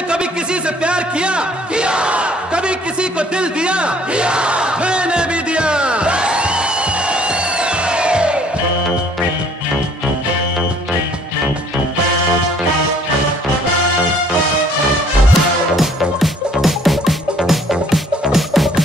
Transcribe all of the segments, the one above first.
मैंने कभी किसी से प्यार किया किया कभी किसी को दिल दिया दिया मैंने भी दिया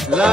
la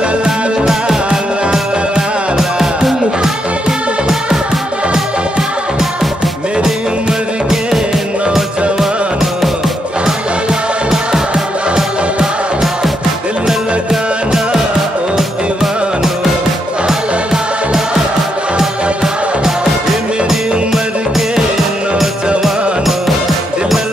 la la la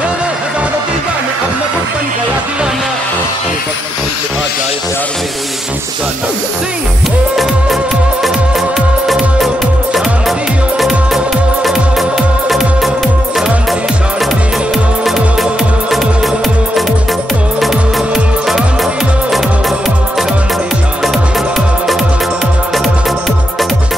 मेरे हज़ारों दीवाने अब मैं बन गया दीवाना आ जाए प्यार में कोई गीत गाना।